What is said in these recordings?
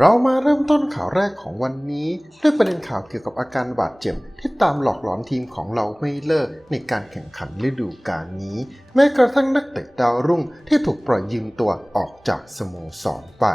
เรามาเริ่มต้นข่าวแรกของวันนี้ ด้วยประเด็นข่าวเกี่ยวกับอาการบาดเจ็บ ที่ตามหลอกหลอนทีมของเราไม่เลิกในการแข่งขันฤดูกาลนี้ แม้กระทั่งนักเตะดาวรุ่งที่ถูกปล่อยยืมตัวออกจากสโมสรไป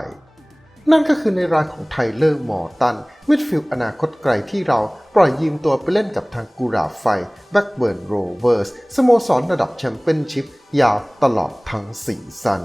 นั่นก็คือในรายของไทเลอร์มอร์ตันมิดฟิลด์อนาคตไกลที่เราปล่อยยืมตัวไปเล่นกับทางกูราไฟแบ็กเบิร์นโรเวอร์สสโมสรระดับแชมเปี้ยนชิพยาวตลอดทั้งซีซั่น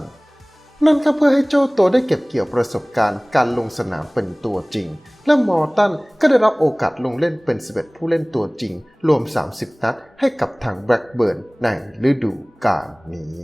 นั่นก็เพื่อให้เจ้าตัวได้เก็บเกี่ยวประสบการณ์การลงสนามเป็นตัวจริง และมอร์ตันก็ได้รับโอกาสลงเล่นเป็น 11 ผู้เล่นตัวจริง รวม 30 นัดให้กับทางแบล็กเบิร์นในฤดูกาลนี้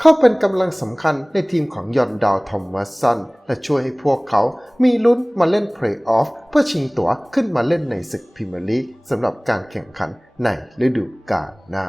เขาเป็นกำลังสำคัญในทีมของยอนดาวทอมมัสสัน และช่วยให้พวกเขามีลุ้นมาเล่นเพลย์ออฟเพื่อชิงตั๋วขึ้นมาเล่นในศึกพรีเมียร์ลีกสำหรับการแข่งขันในฤดูกาลหน้า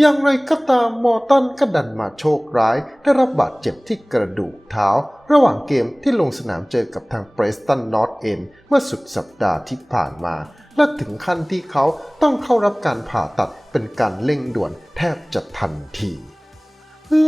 อย่างไรก็ตามมอร์ตันก็ดันมาโชคร้าย ได้รับบาดเจ็บที่กระดูกเท้า ระหว่างเกมที่ลงสนามเจอกับทางเปรสตันนอตเอนเมื่อสุดสัปดาห์ที่ผ่านมา และถึงขั้นที่เขาต้องเข้ารับการผ่าตัดเป็นการเร่งด่วนแทบจะทันที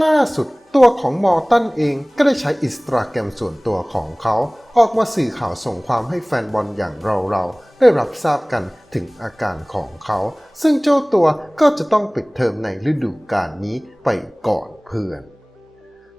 ล่าสุดตัวของมอร์ตันเองก็ได้ใช้อินสตาแกรมส่วนตัวของเขา ออกมาสื่อข่าวส่งความให้แฟนบอลอย่างเราๆ ได้รับทราบกันถึงอาการของเขา ซึ่งเจ้าตัวก็จะต้องปิดเทอมในฤดูกาลนี้ไปก่อนเพื่อน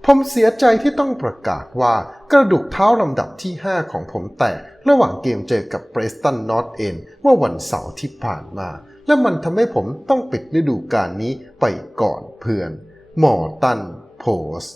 ผมเสียใจที่ต้องประกาศว่ากระดูกเท้าลำดับที่ 5 ของผมแตกระหว่างเกมเจอกับเบรสตันนอตเอนเมื่อวันเสาร์ที่ผ่านมา และมันทำให้ผมต้องปิดฤดูกาลนี้ไปก่อนเพื่อน หมอตันโพสต์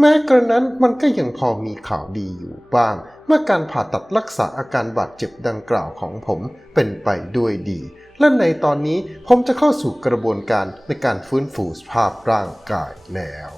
แม้กระนั้นมันก็ยังพอมีข่าวดีอยู่บ้าง เมื่อการผ่าตัดรักษาอาการบาดเจ็บดังกล่าวของผมเป็นไปด้วยดี และในตอนนี้ผมจะเข้าสู่กระบวนการในการฟื้นฟูสภาพร่างกายแล้ว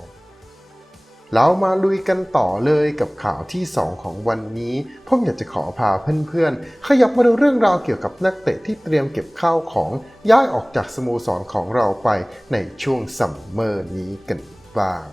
เรามาลุยกันต่อเลยกับข่าวที่ 2 ของวันนี้ ผมอยากจะขอพาเพื่อนๆ ขยับมาดูเรื่องราวเกี่ยวกับนักเตะที่เตรียมเก็บข้าวของย้ายออกจากสโมสรของเราไปในช่วงซัมเมอร์นี้กันบ้าง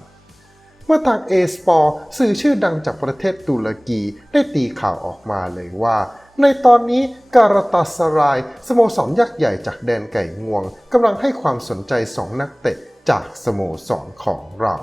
เมื่อทางเอสปอร์สื่อชื่อดังจากประเทศตุรกีได้ตีข่าวออกมาเลยว่า ในตอนนี้การาตาสรายสโมสรยักษ์ใหญ่จากแดนไก่งวงกำลังให้ความสนใจสองนักเตะจากสโมสรของเรา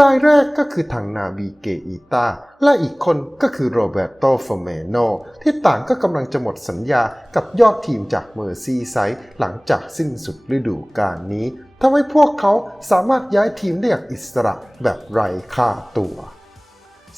รายแรกก็คือทางนาบีเกอิตาและอีกคนก็คือโรเบโตฟเมโนที่ต่างก็กำลังจะหมดสัญญากับยอดทีมจากเมอร์ซีไซด์หลังจากสิ้นสุดฤดูกาลนี้ ทำให้พวกเขาสามารถย้ายทีมได้อย่างอิสระแบบไร้ค่าตัว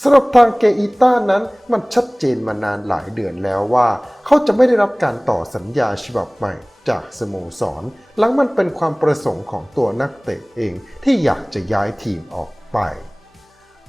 สำหรับทางเกอิต้านั้นมันชัดเจนมานานหลายเดือนแล้วว่า เขาจะไม่ได้รับการต่อสัญญาฉบับใหม่จากสโมสร หลังมันเป็นความประสงค์ของตัวนักเตะเองที่อยากจะย้ายทีมออกไป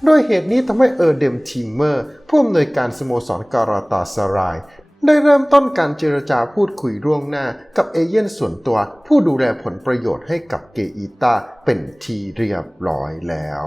ด้วยเหตุนี้ทำให้เออร์เดมทีมเมอร์ผู้อำนวยการสโมสรการาตาสราย ได้เริ่มต้นการเจรจาพูดคุยร่วงหน้ากับเอเย่นส่วนตัวผู้ดูแลผลประโยชน์ให้กับเกอีตาเป็นทีเรียบร้อยแล้ว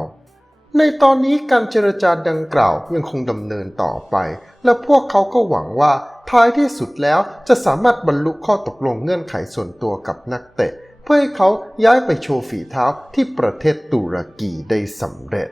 ในตอนนี้การเจรจาดังกล่าวยังคงดำเนินต่อไป และพวกเขาก็หวังว่าท้ายที่สุดแล้วจะสามารถบรรลุข้อตกลงเงื่อนไขส่วนตัวกับนักเตะ เพื่อให้เขาย้ายไปโชว์ฝีเท้าที่ประเทศตุรกีได้สำเร็จ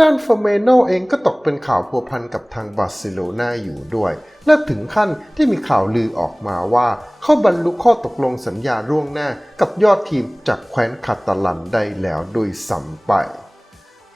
ด้านเฟอร์เมโนเองก็ตกเป็นข่าวพัวพันกับทางบาร์เซโลนาอยู่ด้วย และถึงขั้นที่มีข่าวลือออกมาว่า เขาบรรลุข้อตกลงสัญญาร่วงหน้ากับยอดทีมจากแคว้นคาตาลันได้แล้วโดยสัมไป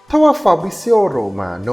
ทว่าฟาบิซิโอโรมาโน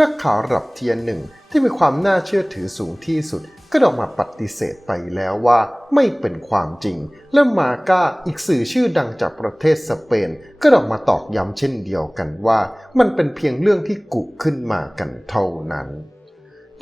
นักข่าวระดับเทียนหนึ่งที่มีความน่าเชื่อถือสูงที่สุด ก็ออกมาปฏิเสธไปแล้วว่าไม่เป็นความจริง และมาก้าอีกสื่อชื่อดังจากประเทศสเปน ก็ออกมาตอกย้ำเช่นเดียวกันว่า มันเป็นเพียงเรื่องที่กุขึ้นมากันเท่านั้น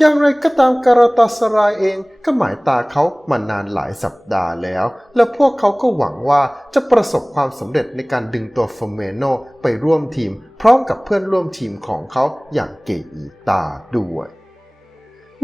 อย่างไรก็ตามการาตาสรายเองก็หมายตาเขามานานหลายสัปดาห์แล้ว และพวกเขาก็หวังว่าจะประสบความสำเร็จในการดึงตัวเฟอร์เมโนไปร่วมทีม พร้อมกับเพื่อนร่วมทีมของเขาอย่างเกอีตาด้วย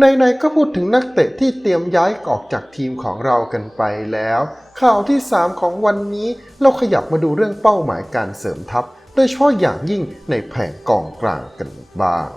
ในๆก็พูดถึงนักเตะที่เตรียมย้ายออกจากทีมของเรากันไปแล้ว ข่าวที่ 3 ของวันนี้เราขยับมาดูเรื่องเป้าหมายการเสริมทัพ โดยเฉพาะอย่างยิ่งในแผงกองกลางกันบ้าง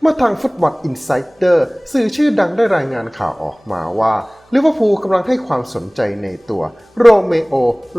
เมื่อทางฟุตบอลอินไซเดอร์สื่อชื่อดังได้รายงานข่าวออกมาว่าลิเวอร์พูลกำลังให้ความสนใจในตัวโรเมโอ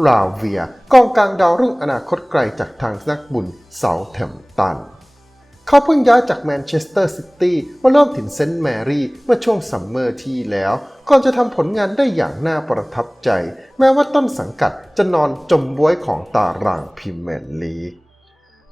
ราเวียกองกลางดาวรุ่งอนาคตไกลจากทางนักบุญเซาแธมตัน เขาเพิ่งย้ายจากแมนเชสเตอร์ซิตี้มาเริ่มถิ่นเซนต์แมรี่เมื่อช่วงซัมเมอร์ที่แล้วก่อนจะทำผลงานได้อย่างน่าประทับใจ แม้ว่าต้นสังกัดจะนอนจมบวยของตารางพรีเมียร์ลีก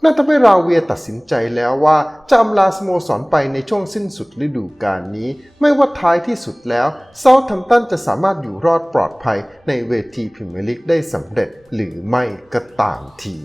นั่นทำให้ราเวียตัดสินใจแล้วว่าจะอำลาสโมสรไปในช่วงสิ้นสุดฤดูกาลนี้ ไม่ว่าท้ายที่สุดแล้วเซาท์แฮมตันจะสามารถอยู่รอดปลอดภัยในเวทีพรีเมียร์ลีกได้สำเร็จหรือไม่ก็ตามที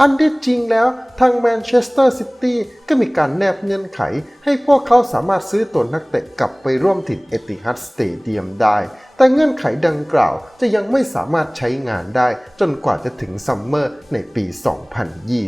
อันที่จริงแล้วทางแมนเชสเตอร์ซิตี้ก็มีการแนบเงื่อนไข ให้พวกเขาสามารถซื้อตัวนักเตะกลับไปร่วมถิ่นเอติฮัดสเตเดียมได้ แต่เงื่อนไขดังกล่าวจะยังไม่สามารถใช้งานได้จนกว่าจะถึงซัมเมอร์ในปี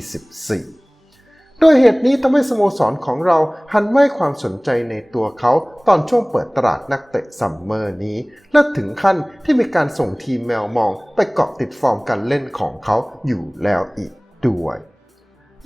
2024โดยเหตุนี้ทำให้สโมสรของเราหันไม่ความสนใจในตัวเขา ตอนช่วงเปิดตลาดนักเตะซัมเมอร์นี้ และถึงขั้นที่มีการส่งทีมแมวมองไปเกาะติดฟอร์มการเล่นของเขาอยู่แล้วอีก ด้วย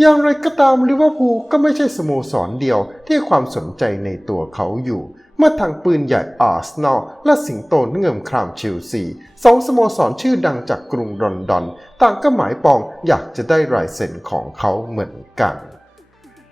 อย่างไรก็ตามลิเวอร์พูลก็ไม่ใช่สโมสรเดียวที่ความสนใจในตัวเขาอยู่ เมื่อทางปืนใหญ่อาร์เซนอลและสิงโตนเงื่อมครามเชลซีสองสโมสรชื่อดังจากกรุงลอนดอน ต่างก็หมายปองอยากจะได้ลายเซ็นของเขาเหมือนกัน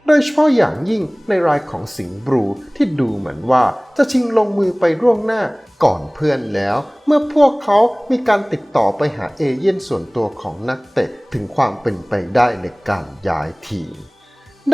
โดยเฉพาะอย่างยิ่งในรายของสิงห์บลูที่ดูเหมือนว่าจะชิงลงมือไปร่วงหน้า ก่อนเพื่อนแล้ว เมื่อพวกเขามีการติดต่อไปหาเอเย่นส่วนตัวของนักเตะถึงความเป็นไปได้ในการย้ายทีม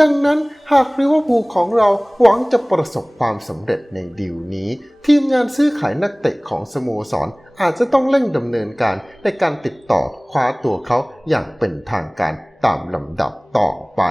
ดังนั้นหากลิเวอร์พูลของเราหวังจะประสบความสำเร็จในดีลนี้ ทีมงานซื้อขายนักเตะของสโมสรอาจจะต้องเร่งดำเนินการในการติดต่อคว้าตัวเขาอย่างเป็นทางการตามลำดับต่อไป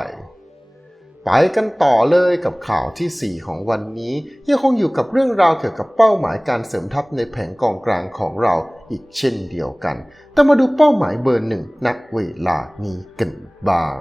ไปกันต่อเลยกับข่าวทีสี่ 4 ของวันนี้ยังคงอยู่กับเรื่องราวเกี่ยวกับเป้าหมายการเสริมทัพในแผงกองกลางของเราอีกเช่นเดียวกัน แต่มาดูเป้าหมายเบอร์หนึ่งณเวลานี้กันบ้าง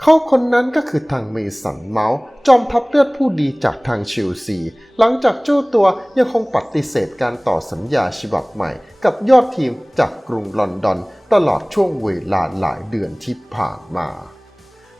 เขาคนนั้นก็คือทางเมสันเมาส์จอมทัพเลือดผู้ดีจากทางเชลซี หลังจากเจ้าตัวยังคงปฏิเสธการต่อสัญญาฉบับใหม่ กับยอดทีมจากกรุงลอนดอน ตลอดช่วงเวลาหลายเดือนที่ผ่านมา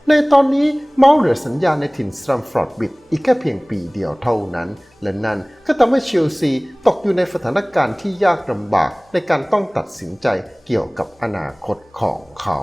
ในตอนนี้เมาส์เหลือสัญญาในถิ่นสตรัมฟอร์ดบิดอีกแค่เพียงปีเดียวเท่านั้น และนั่นก็ทำให้เชลซีตกอยู่ในสถานการณ์ที่ยากลำบากในการต้องตัดสินใจเกี่ยวกับอนาคตของเขา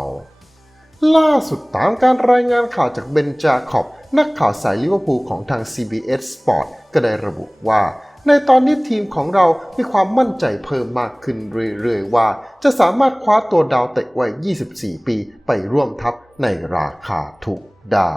ล่าสุดตามการรายงานข่าวจากเบนจาคอบนักข่าวสายลิเวอร์พูลของทาง CBS Sport ก็ได้ระบุว่า ในตอนนี้ทีมของเรามีความมั่นใจเพิ่มมากขึ้นเรื่อยๆว่า จะสามารถคว้าตัวดาวเตะวัย 24 ปีไปร่วมทัพในราคาถูกได้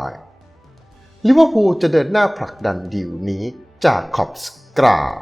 ลิเวอร์พูลจะเดินหน้าผลักดันดีลนี้จากขอบสกล่าว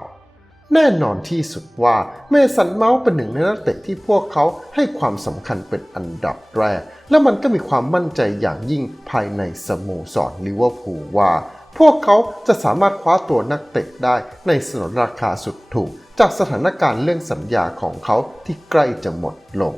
แน่นอนที่สุดว่าเมสันเมาส์เป็นหนึ่งในนักเตะที่พวกเขาให้ความสำคัญเป็นอันดับแรก และมันก็มีความมั่นใจอย่างยิ่งภายในสโมสรลิเวอร์พูลว่า พวกเขาจะสามารถคว้าตัวนักเตะได้ในสนนราคาสุดถูก จากสถานการณ์เรื่องสัญญาของเขาที่ใกล้จะหมดลง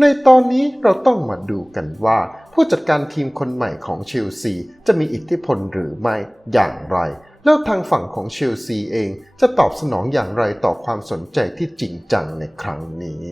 ในตอนนี้เราต้องมาดูกันว่า ผู้จัดการทีมคนใหม่ของเชลซีจะมีอิทธิพลหรือไม่อย่างไร แล้วทางฝั่งของเชลซีเองจะตอบสนองอย่างไรต่อความสนใจที่จริงจังในครั้งนี้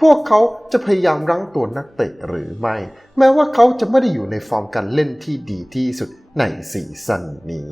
พวกเขาจะพยายามรั้งตัวนักเตะหรือไม่ แม้ว่าเขาจะไม่ได้อยู่ในฟอร์มการเล่นที่ดีที่สุด ในซีซั่นนี้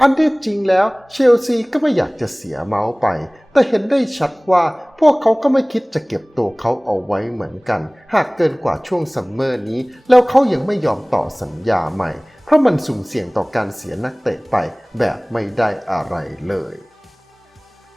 อันที่จริงแล้วเชลซีก็ไม่อยากจะเสียเมาส์ไป แต่เห็นได้ชัดว่าพวกเขาก็ไม่คิดจะเก็บตัวเขาเอาไว้เหมือนกัน หากเกินกว่าช่วงซัมเมอร์นี้ แล้วเขายังไม่ยอมต่อสัญญาใหม่ เพราะมันสุ่มเสี่ยงต่อการเสียนักเตะไปแบบไม่ได้อะไรเลย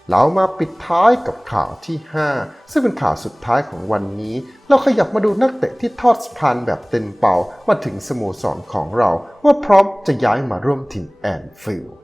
เรามาปิดท้ายกับข่าวที่ 5 ซึ่งเป็นข่าวสุดท้ายของวันนี้ เราขยับมาดูนักเตะที่ทอดสะพานแบบเต็มเป่ามาถึงสโมสรของเรา ว่าพร้อมจะย้ายมาร่วมทีมแอนฟิลด์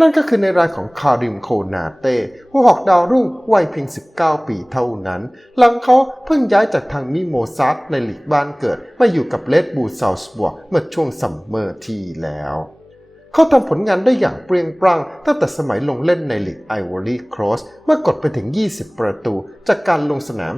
นั่นก็คือในรายของคาริมโคนาเต้ผู้หอกดาวรุ่งวัยเพียง 19 ปีเท่านั้น หลังเขาเพิ่งย้ายจากทางมิโมซัสในหลีกบ้านเกิด มาอยู่กับเลดบูซาวสบวกเมื่อช่วงซัมเมอร์ที่แล้ว เขาทำผลงานได้อย่างเปรียงปร้างตั้งแต่สมัยลงเล่นในลีกไอวอรี่ครอสเมื่อกดไปถึง 20 ประตู จากการลงสนาม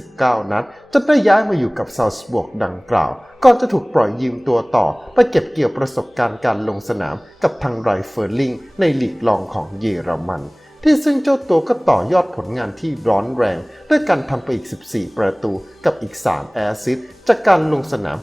29 นัดจนได้ย้ายมาอยู่กับซาวส์บวกดังกล่าว ก่อนจะถูกปล่อยยืมตัวต่อ ไปเก็บเกี่ยวประสบการณ์การลงสนามกับทางไรเฟอร์ลิงในลีกรองของเยอรมันที่ซึ่งเจ้าตัวก็ต่อยอดผลงานที่ร้อนแรง ด้วยการทำไปอีก 14 ประตูกับอีก 3 แอสซิสจากการลงสนาม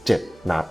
17 นัด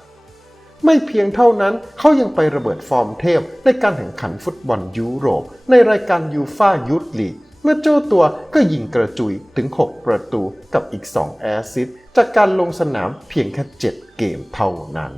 ไม่เพียงเท่านั้นเขายังไประเบิดฟอร์มเทพ ในการแข่งขันฟุตบอลยุโรป ในรายการยูฟายุทธลีกเมื่อเจ้าตัวก็ยิงกระจุยถึง 6 ประตูกับอีก 2 แอสซิสจากการลงสนามเพียงแค่ 7 เกมเท่านั้น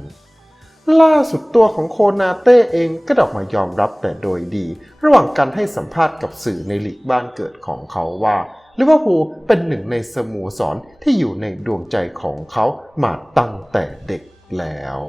ล่าสุดตัวของโคนาเต้เองก็ออกมายอมรับแต่โดยดี ระหว่างการให้สัมภาษณ์กับสื่อในลีกบ้านเกิดของเขาว่าลิเวอร์พูลเป็นหนึ่งในสโมสรที่อยู่ในดวงใจของเขามาตั้งแต่เด็กแล้ว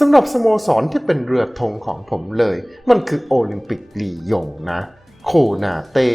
สำหรับสโมสรที่เป็นเรือธงของผมเลย มันคือโอลิมปิกลียงนะ โคนาเต้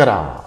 กล่าว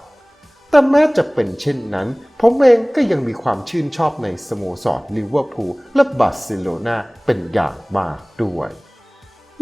แต่แม้จะเป็นเช่นนั้น ผมเองก็ยังมีความชื่นชอบในสโมสรลิเวอร์พูลและบาร์เซโลนาเป็นอย่างมากด้วย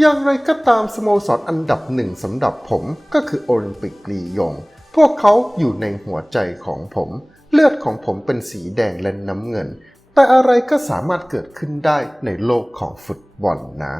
อย่างไรก็ตามสโมสรอันดับหนึ่งสำหรับผมก็คือโอลิมปิกลียง พวกเขาอยู่ในหัวใจของผม เลือดของผมเป็นสีแดงและน้ำเงิน แต่อะไรก็สามารถเกิดขึ้นได้ในโลกของฟุตบอลนะ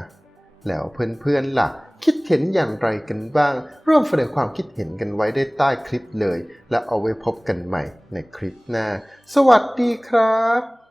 แล้วเพื่อนๆล่ะ คิดเห็นอย่างไรกันบ้าง ร่วมแสดงความคิดเห็นกันไว้ได้ใต้คลิปเลย และเอาไว้พบกันใหม่ในคลิปหน้า สวัสดีครับ